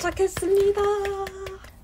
도착했습니다.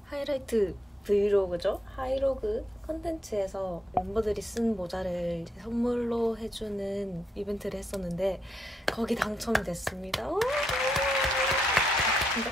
하이라이트 브이로그죠? 하이로그 컨텐츠에서 멤버들이 쓴 모자를 선물로 해주는 이벤트를 했었는데 거기 당첨이 됐습니다.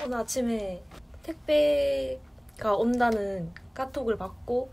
오늘 아침에 택배가 온다는 카톡을 받고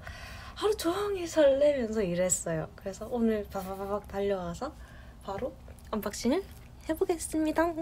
하루 종일 설레면서 일했어요. 그래서 오늘 바바바박 달려와서 바로 unboxing을 해보겠습니다.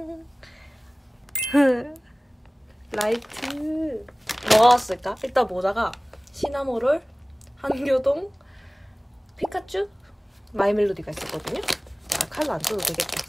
라이트 뭐가 왔을까? 일단 모자가 시나모롤, 한교동, 피카츄, 마이멜로디가 있었거든요. 아, 칼로 안 써도 되겠다.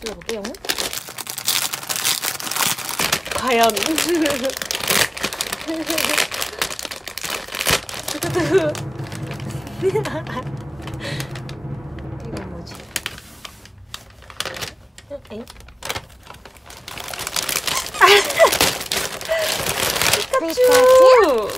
뜯어볼게요. 과연 이건 뭐지? 엥? 피카츄!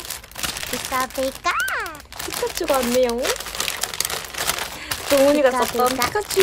피카 피카 피카츄가 왔네요. 동훈이가 썼던 피카. 피카츄.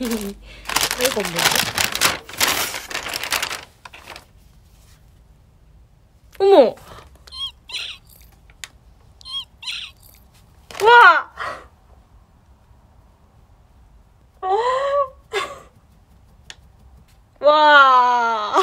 이건 뭐지? 어머! 와! 와!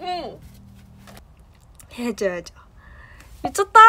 응. 해줘야죠. 미쳤다!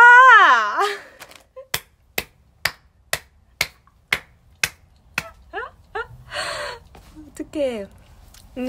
어떡해.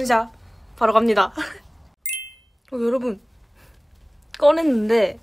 자, 바로 갑니다. 어, 여러분, 꺼냈는데,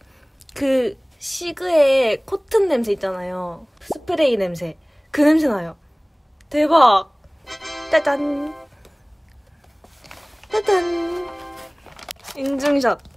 그, 시그의 코튼 냄새 있잖아요. 스프레이 냄새. 그 냄새 나요. 대박! 짜잔! 짜잔! 인증샷.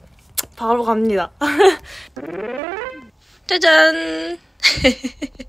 바로 갑니다. 짜잔!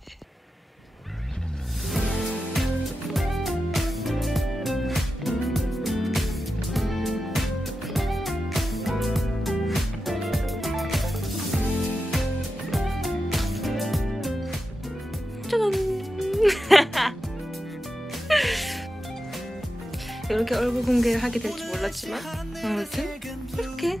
이렇게 얼굴 공개를 하게 될 줄 몰랐지만 아무튼 이렇게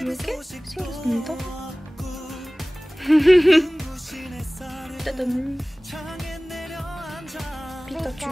이렇게 생겼습니다. 짜잔. 피카츄.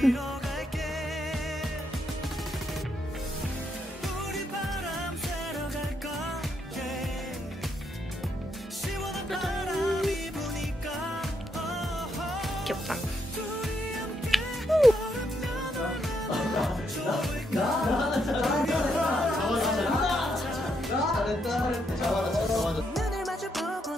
Hmm.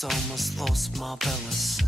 just almost lost my balance.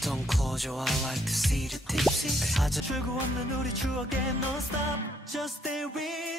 Don't close your eyes like to see the deep sea. I just trigger on the nudie, true again, non stop. Just stay real.